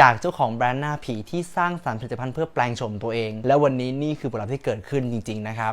จากเจ้าของแบรนด์หน้าผีที่สร้างสรรค์ผลิตภัณฑ์เพื่อแปลงโฉมตัวเอง และวันนี้นี่คือผลลัพธ์ที่เกิดขึ้นจริง ๆ นะครับ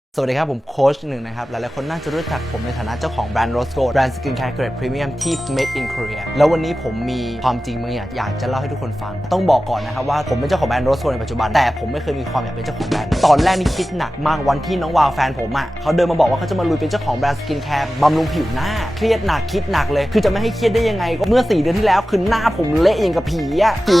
สวัสดีครับ ผมโค้ชหนึ่งนะครับ หลายๆคนน่าจะรู้จักผมในฐานะเจ้าของแบรนด์ Rose Gold แบรนด์สกินแคร์เกรดพรีเมียมที่ made in Korea แล้ววันนี้ผมมีความจริงบางอย่างอยากจะเล่าให้ทุกคนฟัง ต้องบอกก่อนนะครับว่าผมเป็นเจ้าของแบรนด์ Rose Gold ในปัจจุบัน แต่ผมไม่เคยมีความอยากเป็นเจ้าของแบรนด์ ตอนแรกนี่คิดหนักมากวันที่น้องวาวแฟนผมอะเขาเดินมาบอกว่าเขาจะมาลุยเป็นเจ้าของแบรนด์สกินแคร์บำรุงผิวหน้า เครียดหนักคิดหนักเลย คือจะไม่ให้เครียดได้ยังไง ก็เมื่อ 4 เดือนที่แล้วคือหน้าผมเละอย่างกับผีอะสิว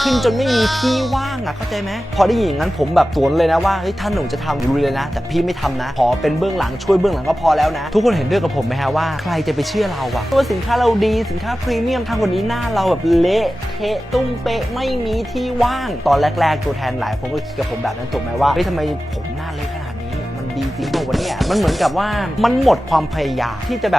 ขึ้นจนไม่มีที่ว่างอะเข้าใจไหมพอได้ยินอย่างนั้นผมแบบสวนเลยนะว่าเฮ้ยถ้าหนูจะทำลุยเลยนะ แต่พี่ไม่ทำนะขอเป็นเบื้องหลังช่วยเบื้องหลังก็พอแล้วนะ ทุกคนเห็นด้วยกับผมไหมฮะว่าใครจะไปเชื่อเราอะตัวสินค้าเราดีสินค้าพรีเมียมทางวันนี้หน้าเราแบบเละเทะตุ้มเป๊ะไม่มีที่ว่าง ตอนแรก ๆ ตัวแทนหลายคนก็คิดกับผมแบบนั้นถูกไหมว่าเฮ้ยทำไมผมหน้าเละขนาดนี้มันดีจริงป่าวะเนี่ยมันเหมือนกับว่ามันหมดความพยายามที่จะแบ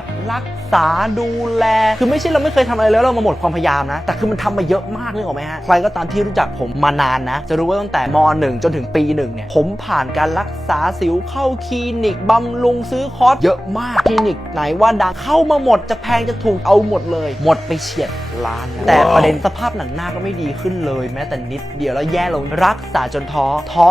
บรัก ษาดูแล คือไม่ใช่เราไม่เคยทำอะไรแล้วเรามาหมดความพยายามนะ แต่คือมันทำมาเยอะมากนึกออกไหมฮะ ใครก็ตามที่รู้จักผมมานานนะ จะรู้ว่าตั้งแต่ม .1 จนถึงปีหนึ่งเนี่ย ผมผ่านการรักษาสิวเข้าคลินิกบำรุงซื้อคอร์สเยอะมากคลินิกไหนว่าดังเข้ามาหมดจะแพงจะถูกเอาหมดเลย หมดไปเฉียดล้านนะแต่ประเด็นสภาพหนังหน้าก็ไม่ดีขึ้นเลย แม้แต่นิดเดียวแล้วแย่ลงรักษาจนท้อท้อ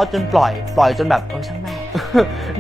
จนปล่อย ปล่อยจนแบบเออช่างแม่ง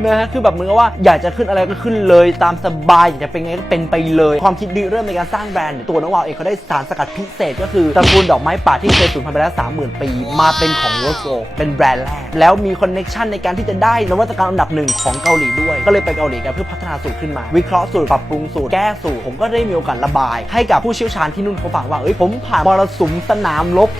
นะฮะคือแบบเหมือนกับว่าอยากจะขึ้นอะไรก็ขึ้นเลยตามสบายอยากจะเป็นไงก็เป็นไปเลย ความคิดริเริ่มในการสร้างแบรนด์ตัวน้องวาวเองเขาได้สารสกัดพิเศษก็คือตระกูลดอกไม้ป่าที่เคยสูญพันธุ์ไปแล้ว30,000ปี มาเป็นของโรสโกเป็นแบรนด์แรกแล้วมีคอนเน็ชันในการที่จะได้นวัตกรรมอันดับหนึ่งของเกาหลีด้วย ก็เลยไปเกาหลีกันเพื่อพัฒนาสูตรขึ้นมา วิเคราะห์สูตรปรับปรุงสูตรแก้สูตรผมก็ได้มีโอกาสระบาย ให้กับผู้เชี่ยวชาญที่นู่นเขาฟังว่าเอ้ยผมผ่านมรสุมสนามรบเ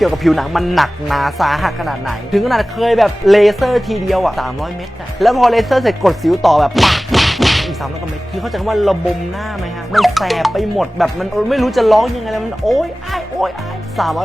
กี่ยวกับผิวหนังมันหนักหนาสาหัสขนาดไหน ถึงขนาดเคยแบบเลเซอร์ทีเดียวอะ300 เมตรอะแล้วพออเลเซอร์เสร็จกดสิวต่อแบบปาก อีกสามร้อยกว่าเม็ดคือเข้าใจว่าระบมหน้าไหมฮะมันแสบไปหมดแบบมันไม่รู้จะร้องยังไงเลยมันโอ๊ยอ้ายโอ๊ยอ้าย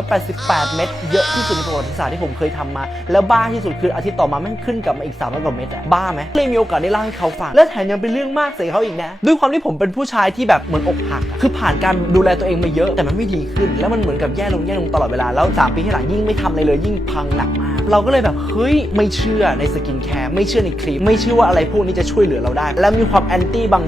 388 เม็ดเยอะที่สุดในประวัติศาสตร์ที่ผมเคยทำมา แล้วบ้าที่สุดคืออาทิตย์ต่อมาแม่งขึ้นกลับมาอีก300กว่าเม็ดอะบ้าไหมเลยมีโอกาสได้เล่าให้เขาฟังและแถมยังเป็นเรื่องมากใส่เขาอีกนะด้วยความที่ผมเป็นผู้ชายที่แบบเหมือนอกหักคือผ่านการดูแลตัวเองมาเยอะแต่มันไม่ดีขึ้น แล้วมันเหมือนกับแย่ลงแย่ลงตลอดเวลาแล้วสามปีที่หลังยิ่งไม่ทำอะไรเลยยิ่งพังหนักมากเราก็เลยแบบเฮ้ยไม่เชื่อในสกินแคร์ไม่เชื่อในครีมไม่เชื่อว่าอะไรพวกนี้จะช่วยเหลือเราได้ และมีความแอนตี้บา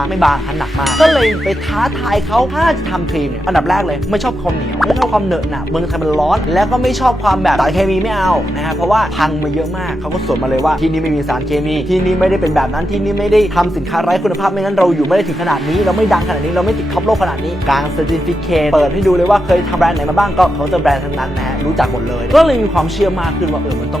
งๆ ไม่บางหันหนักมาก ก็เลยไปท้าทายเขาถ้าจะทำครีมเนี่ยอันดับแรกเลยไม่ชอบความเหนียวไม่ชอบความเหนอะหนะเมืองไทยมันร้อน แล้วก็ไม่ชอบความแบบสารเคมีไม่เอานะฮะเพราะว่าพังมาเยอะมากเขาก็สวนมาเลยว่าที่นี่ไม่มีสารเคมี ที่นี่ไม่ได้เป็นแบบนั้นที่นี่ไม่ได้ทำสินค้าไร้คุณภาพไม่งั้นเราอยู่ไม่ได้ถึงขนาดนี้ เราไม่ดังขนาดนี้เราไม่ติดท็อปโลกขนาดนี้กลางเซอร์ติฟิเคเปิดให้ดูเลยว่าเคยทำแบรนด์ไหนมาบ้างก็เขาจะแบรนด์ทั้งนั้นนะฮะรู้จักหมดเลย ก็เลยมีความเชื่อมากขึ้นว่าเออมันต้อ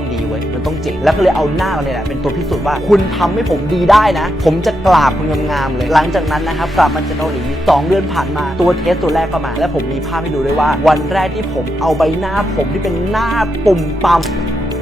งดีเว้ยมันต้องเจ๋งแล้วก็เลยเอาหน้าเราเนี่ยแหละเป็นตัวพิสูจน์ว่าคุณทำให้ผมดีได้นะ ผมจะกราบคุงามๆเลย หลังจากนั้นนะครับกลับมาจากเกาหลี2เดือนผ่านมาตัวเทสตัวแรกก็มา และผมมีภาพให้ดูด้วยว่า วันแรกที่ผมเอาใบหน้าผมที่เป็นหน้าปุ่มปั๊ม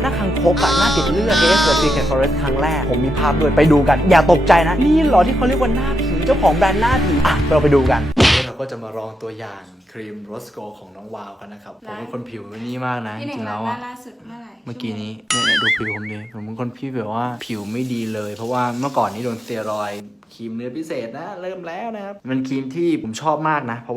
หน้าคังคกอะหน้าติดเลือดเอสเดอะซีเคทฟอเรสครั้งแรก ผมมีภาพด้วยไปดูกัน อย่าตกใจนะ นี่เหรอที่เขาเรียกว่าหน้าผีเจ้าของแบรนด์หน้าผีอะเราไปดูกันเราก็จะมาลองตัวอย่างครีมโรสโกของน้องวาวกันนะครับ ผมเป็นคนผิวนี่มากนะจพี่หนึ่ริงงๆร้าแล้นวหน้าอะล่าสุดเมื่อไหร่เมื่อกี้นี้เนี่ยเนี่ยดูผิวผมดิผมเป็นคนพี่แบบว่าผิวไม่ดีเลย เพราะว่าเมื่อก่อนนี้โดนสเตียรอยด์ค รีมเนื้อพิเศษนะ เริ่มแล้วนะครับ มันครีมที่ผมชอบมากนะ เพราะ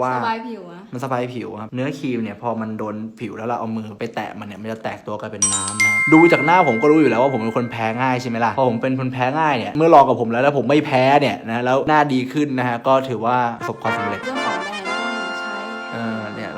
ว่าสบายผิวอะมันสบายผิวครับ เนื้อครีมเนี่ยพอมันโดนผิวแล้วเราเอามือไปแตะมันเนี่ยมันจะแตกตัวกลายเป็นน้ำนะดูจากหน้าผมก็รู้อยู่แล้วว่าผมเป็นคนแพ้ง่ายใช่ไหมล่ะพอผมเป็นคนแพ้ง่ายเนี่ยเมื่อลองกับผมแล้วแล้วผมไม่แพ้เนี่ยนะแล้วหน้าดีขึ้นนะฮะก็ถือว่าประสบความสำเร็จ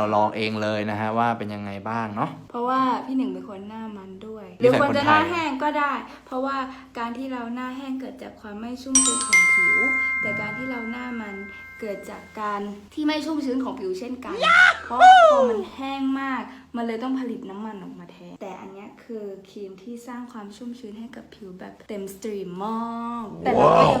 เนี่ยเราลองเองเลยนะฮะว่าเป็นยังไงบ้างเนาะ เพราะว่าพี่หนึ่งเป็นคนหน้ามันด้วยนิหรือสัยควรคนจะไทยหน้าแห้งก็ได้ เพราะว่าการที่เราหน้าแห้งเกิดจากความไม่ชุ่มชื้นของผิว แต่การที่เราหน้ามันเกิดจากการที่ไม่ชุ่มชื้นของผิวเช่นกัน เพราะพอมันแห้งมาก มันเลยต้องผลิตน้ำมันออกมาแทน แต่อันเนี้ยคือครีมที่สร้างความชุ่มชื้นให้กับผิวแบบเต็มสตรีมมาก แต่เราก็ยั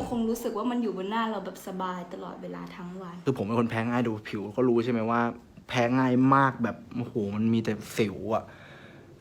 งคงรู้สึกว่ามันอยู่บนหน้าเราแบบสบายตลอดเวลาทั้งวัน คือผมเป็นคนแพ้ง่ายดูผิวก็รู้ใช่ไหมว่า แพ้ง่ายมากแบบโอ้โหมันมีแต่สิวอะ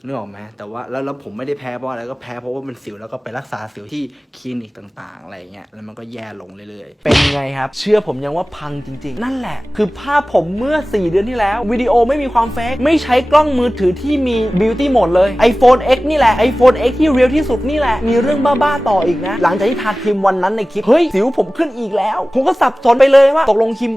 นึกออกไหมแต่ว่าแล้วแล้วผมไม่ได้แพ้เพราะอะไรก็แพ้เพราะว่ามันสิวแล้วก็ไปรักษาสิวที่คลินิกต่างๆ อะไรเงี้ยแล้วมันก็แย่ลงเรื่อยๆ เป็นไงครับ เชื่อผมยังว่าพังจริงๆ นั่นแหละ คือภาพผมเมื่อ 4 เดือนที่แล้ว วิดีโอไม่มีความเฟกไม่ใช้กล้องมือถือที่มี Beauty Mode เลย iPhone X นี่แหละ iPhone X ที่เรียลที่สุดนี่แหละ มีเรื่องบ้าๆต่ออีกนะ หลังจากที่ทาครีมวันนั้นในคลิปเฮ้ยสิวผมขึ้นอีกแล้ว ผมก็สับสนไปเลยว่าตกลงครีม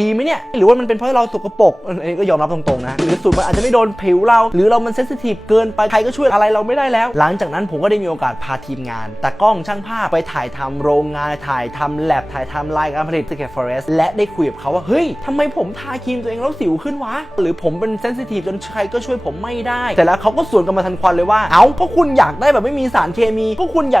ดีไหมเนี่ยหรือว่ามันเป็นเพราะเราสกปรกอันนี้ก็ยอมรับตรงๆนะหรือสูตรมันอาจจะไม่โดนผิวเรา หรือเรามันเซนซิทีฟเกินไปใครก็ช่วยอะไรเราไม่ได้แล้ว หลังจากนั้นผมก็ได้มีโอกาสพาทีมงานตากล้องช่างภาพไปถ่ายทำโรงงานถ่ายทำแลบถ่ายทำรายการผลิต Secret Forest และได้คุยกับเขาว่าเฮ้ยทำไมผมทาครีมตัวเองแล้วสิวขึ้นวะ หรือผมเป็นเซนซิทีฟจนใครก็ช่วยผมไม่ได้ แต่แล้วเขาก็สวนกลันมาทันควันเลยว่า เอ้าก็คุณอยากได้แบบไม่มีสารเคมี ก็คุณอย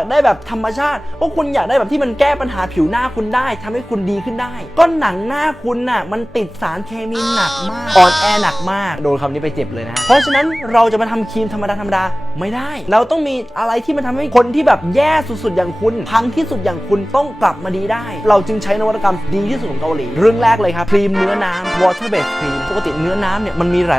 ากได้แบบธรรมชาติ ก็คุณอยากได้แบบที่มันแก้ปัญหาผิวหน้าคุณได้ทำให้คุณดีขึ้นได้ ก็หนังหน้าคุณน่ะมันติดสารเคมีหนักมากอ่อนแอหนักมาก โดนคำนี้ไปเจ็บเลยนะ เพราะฉะนั้นเราจะมาทำครีมธรรมดาธรรมดาไม่ได้ เราต้องมีอะไรที่มันทำให้คนที่แบบแย่สุดๆอย่างคุณพังที่สุดอย่างคุณต้องกลับมาดีได้ เราจึงใช้นวัตกรรมดีที่สุดของเกาหลีเรื่องแรกเลยครับครีมเนื้อน้ำ water based cream ปกติเนื้อน้ำเนี่ยมันมีหลา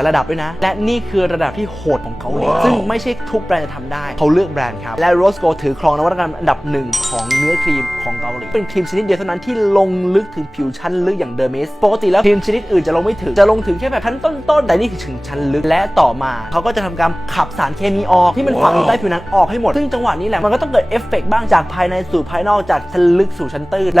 ยระดับด้วยนะ และนี่คือระดับที่โหดของเกาหลี ซึ่งไม่ใช่ทุกแบรนด์จะทำได้เขาเลือกแบรนด์ครับ และ Rose Gold ถือครองนวัตกรรมอันดับหนึ่งของเนื้อครีมของเกาหลี เป็นครีมชนิดเดียวเท่านั้นที่ลงลึกถึงผิวชั้นลึกอย่างเดอร์มิสปกติแล้วครีมชนิดอื่นจะลงไม่ถึงจะลงถึงแค่แบบชั้นต้นๆแต่นี่คือถึงชั้นลึกและต่อมาเขาก็จะทำการขับสารเคมีออกที่มันฝังอยู่ใต้ผิวหนังออกให้หมด ซึ่งจังหวะนี้แหละมันก็ต้องเกิดเอฟเฟกต์บ้างจากภายในสู่ภายนอกจากชั้นลึกสู่ชั้นตื้นแ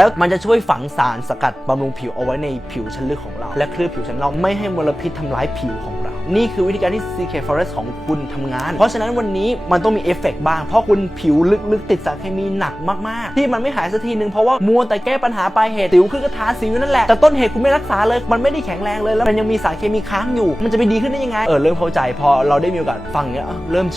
ล้วมันจะช่วยฝังสารสกัดบำรุงผิวเอาไว้ในผิวชั้นลึกของเรา และเคลือบผิวชั้นนอกไม่ให้มลพิษทำร้ายผิวของเรา นี่คือวิธีการที่ CK Forest ของคุณทำงาน เพราะฉะนั้นวันนี้มันต้องมีเอฟเฟกต์บ้าง เพราะคุณผิวลึกๆ ติดสารเคมีหนักมากๆ ที่มันไม่หายสักทีนึงเพราะว่ามัวแต่แก้ปัญหาปลายเหตุสิวขึ้นก็ทาสิวอยู่นั่นแหละ แต่ต้นเหตุคุณไม่รักษาเลย มันไม่ได้แข็งแรงเลย แล้วมันยังมีสารเคมีค้างอยู่ มันจะไปดีขึ้นได้ยังไง เออเริ่มเข้าใจ พอเราได้มีโอกาสฟังเงี้ยเริ่มเ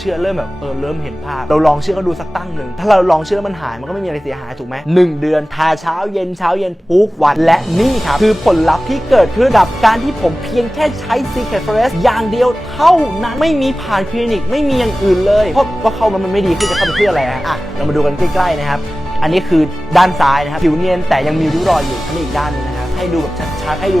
ชื่อ เริ่มแบบเออเริ่มเห็นภาพ เราลองเชื่อก็ดูสักตั้งหนึ่ง ถ้าเราลองเชื่อแล้วมันหาย มันก็ไม่มีอะไรเสียหายถูกไหมหนึ่งเดือน ทาเช้าเย็นเช้าเย็นทุกวัน และนี่ครับคือผลลัพธ์ที่เกิดขึ้นกับการที่ผมเพียงแค่ใช้ Secret Forest อย่างเดียวเท่านั้นไม่มีผ่านคลินิกไม่มีอย่างอื่นเลยเพราะว่าเข้ามันมันไม่ดีขึ้นจะเข้าไปเพื่ออะไรอะอะเรามาดูกันใกล้ๆนะครับ อันนี้คือด้านซ้ายนะครับผิวเนียนแต่ยังมีริ้วรอยอยู่อันนี้อีกด้านนึงนะครับให้ดูแบบชัดๆให้ดู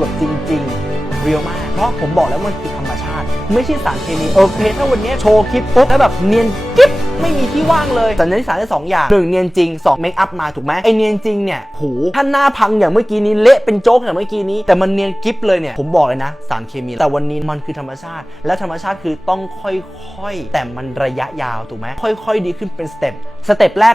แบบจริงๆเรียวมากเพราะผมบอกแล้วมันคือธรรมาติ ไม่ใช่สารเคมีโอเคถ้าวันนี้โชว์คลิปปุ๊บแล้วแบบเนียนกิ๊บไม่มีที่ว่างเลยสัญญาณที่สารได้สองอย่างหนึ่งเนียนจริงสองเมคอัพมาถูกไหมไอเนียนจริงเนี่ยโหถ้าหน้าพังอย่างเมื่อกี้นี้เละเป็นโจ๊กอย่างเมื่อกี้นี้แต่มันเนียนกิ๊บเลยเนี่ยผมบอกเลยนะสารเคมี แต่วันนี้มันคือธรรมชาติ และธรรมชาติคือต้องค่อยๆ แต่มันระยะยาวถูกไหมค่อย ๆ ดีขึ้นเป็นสเต็ปสเต็ปแรก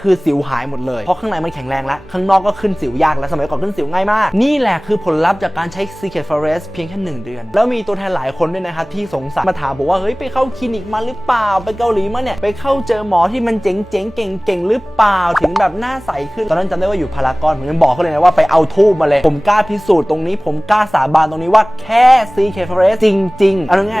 คือสิวหายหมดเลยเพราะข้างในมันแข็งแรงแล้วข้างนอกก็ขึ้นสิวยากแล้วสมัยก่อนขึ้นสิวง่ายมาก นี่แหละคือผลลัพธ์จากการใช้ Secret Forest เพียงแค่หนึ่งเดือน แล้วมีตัวแทนหลายคนด้วยนะครับที่สงสัยมาถามบอกว่าเฮ้ยไปเข้าคลินิกมาหรือเปล่าไปเกาหลีมาเนี่ยไปเข้าเจอหมอที่มันเจ๋งเจ๋งๆเก่งเก่งๆหรือเปล่าถึงแบบหน้าใสขึ้นตอนนั้นจำได้ว่าอยู่พารากอนผมยังบอกเขาเลยนะว่าไปเอาทูบมาเลยผมกล้าพิสูจน์ตรงนี้ผมกล้าสาบานตรงนี้ว่าแค่ Secret Forest จริงๆเอาง่า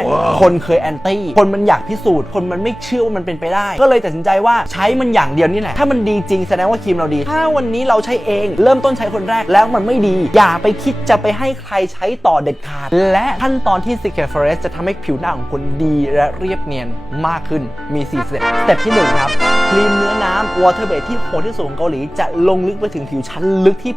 ยๆคนเคยแอนตี้คนมันอยากพิสูจน์คนมันไม่เชื่อว่ามันเป็นไปได้ ก็เลยตัดสินใจว่าใช้มันอย่างเดียวนี่แหละถ้ามันดีจริงแสดงว่าครีมเราดี ถ้าวันนี้เราใช้เองเริ่มต้นใช้คนแรกแล้วมันไม่ดี อย่าไปคิดจะไปให้ใครใช้ต่อเด็ดขาด และขั้นตอนที่ Secret Forest จะทำให้ผิวหน้าของคุณดีและเรียบเนียนมากขึ้นมี 4 สเต็ปสเต็ปที่หนึ่งครับครีมเนื้อน้ำ Water Base ที่โหดที่สุดของเกาหลีจะลงลึกไปถึงผิวชั้นลึกที่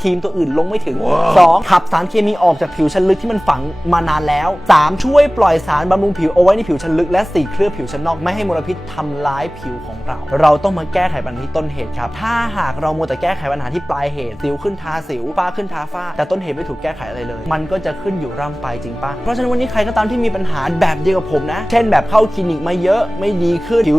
ครีมตัวอื่นลงไม่ถึง 2. ขับสารเคมีออกจากผิวชั้นลึกที่มันฝังมานานแล้ว 3. ช่วยปล่อยสารบำรุงผิวเอาไว้ในผิวชั้นลึกและ 4. เคลือบผิวชั้นนอกไม่ให้มลพิษทำร้ายผิวของเรา เราต้องมาแก้ไขปัญหาที่ต้นเหตุครับ ถ้าหากเรามัวแต่แก้ไขปัญหาที่ปลายเหตุสิวขึ้นทาสิวฝ้าขึ้นทาฝ้า แต่ต้นเหตุไม่ถูกแก้ไขอะไรเลย มันก็จะขึ้นอยู่ร่ำไปจริงปะเพราะฉะนั้นวันนี้ใครก็ตามที่มีปัญหาแบบเดียวกับผมนะ เช่นแบบเข้าคลินิกมาเยอะไม่ดีขึ้นผิว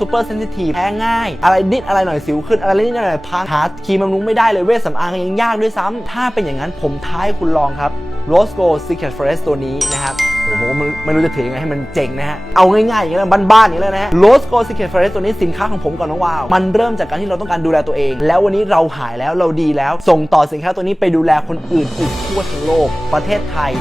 ซูเปอร์เซนซิทีฟแพ้ง่าย อะไรนิดอะไรหน่อยสิวขึ้น อะไรนิดอะไรหน่อยพังหาครีมบำรุงไม่ได้เลยเวชสำอางยังยากด้วยซ้ำถ้าเป็นอย่างนั้นผมท้ายคุณลองครับ Rose Gold Secret Forest ตัวนี้นะครับ ผมันไม่รู้จะถือยังไงให้มันเจ๋งนะฮะ เอาง่ายๆอย่างนี้นะบ้านๆอย่างนี้เลยนะฮะ Rose Gold Secret Forest ตัวนี้สินค้าของผมก่อนน้องวาว มันเริ่มจากการที่เราต้องการดูแลตัวเอง แล้ววันนี้เราหายแล้วเราดีแล้ว ส่งต่อสินค้าตัวนี้ไปดูแลคนอื่นอีกทั่วทั้งโลก ประเทศไทย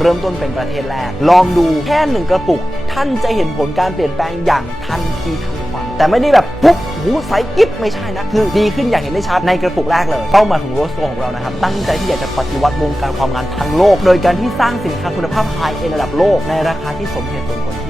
เริ่มต้นเป็นประเทศแรก ลองดูแค่หนึ่งกระปุก ท่านจะเห็นผลการเปลี่ยนแปลงอย่างทันทีทัน แต่ไม่ได้แบบปุ๊บหูใสกิ๊บไม่ใช่นะ คือดีขึ้นอย่างเห็นได้ชัดในกระปุกแรกเลย เป้าหมายของโรสโกของเรานะครับ ตั้งใจที่อยากจะปฏิวัติวงการความงานทั้งโลก โดยการที่สร้างสินค้าคุณภาพไฮเอ็นระดับโลกในราคาที่สมเหตุสมผลที่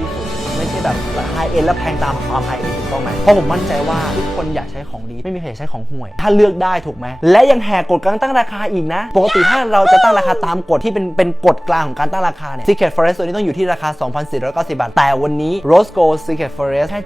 ไม่ใช่แบบไฮเอ็นแล้วแพงตามความไฮเอ็นถูกต้องไหมเพราะผมมั่นใจว่าทุกคนอยากใช้ของดี ไม่มีใครอยากใช้ของห่วย ถ้าเลือกได้ถูกไหม และยังแหกกฎการตั้งราคาอีกนะ ปกติถ้าเราจะตั้งราคาตามกฎที่เป็นเป็นกฎกลางของการตั้งราคาเนี่ย Secret Forest ตัวนี้ต้องอยู่ที่ราคา 2,490 บาท แต่วันนี้ Rose Gold Secret Forest แค่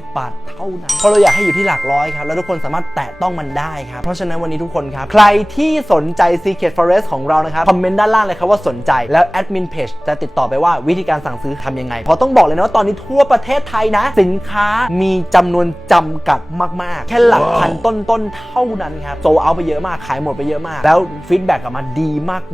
790 บาท เท่านั้นเพราะเราอยากให้อยู่ที่หลักร้อยครับแล้วทุกคนสามารถแตะต้องมันได้ครับเพราะฉะนั้นวันนี้ทุกคนครับใครที่สนใจ Secret Forest ของเรานะครับคอมเมนต์ด้านล่างเลยครับว่าสนใจแล้วแอดมินเพจจะติดต่อไปว่าวิธีการสั่งซื้อทำยังไงเพราะต้องบอกเลยนะว่าตอนนี้ทั่วประเทศไทยนะ สินค้ามีจำนวนจำกัดมากๆ แค่หลักพันต้นๆเท่านั้นครับโซเอาไปเยอะมากขายหมดไปเยอะมาก แล้วฟีดแบ็กกลับมาดี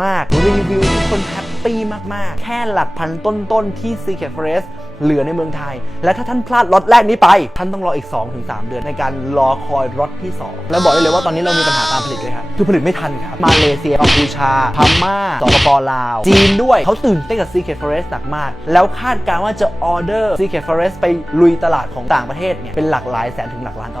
มากๆรีวิวทุกคนแฮปปี้มากๆ แค่หลักพันต้นๆที่ Secret Forest เหลือในเมืองไทย และถ้าท่านพลาดล็อตแรกนี้ไป ท่านต้องรออีก 2-3 เดือนในการรอคอยล็อตที่ 2 แล้วบอกได้เลยว่าตอนนี้เรามีปัญหาการผลิตด้วยครับคือผลิตไม่ทันครับ มาเลเซียกัมพูชาพม่าสปปลาว จีนด้วยเขาตื่นเต้นกับ Secret Forest หนักมาก แล้วคาดการว่าจะออเดอร์ Secret Forest ไปลุยตลาดของต่างประเทศเนี่ยเป็นหลักหลายแสนถึงหลักล้านกร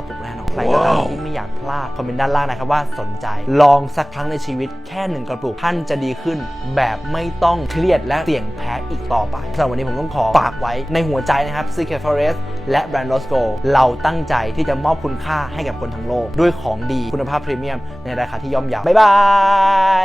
ะปุกแน่นอน ใครก็ตามที่ไม่อยากพลาดคอมเมนต์ด้านล่างนะครับว่าสนใจ ลองสักครั้งในชีวิตแค่หนึ่งกระปุกท่านจะดีขึ้น แบบไม่ต้องเครียดและเสี่ยงแพ้อีกต่อไปสำหรับวันนี้ผมต้องขอฝากไว้ในหัวใจนะครับ Secret Forest และแบรนด์ Rosco เราตั้งใจที่จะมอบคุณค่าให้กับคนทั้งโลก ด้วยของดีคุณภาพพรีเมียมในราคาที่ย่อมเยาบ๊ายบา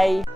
ย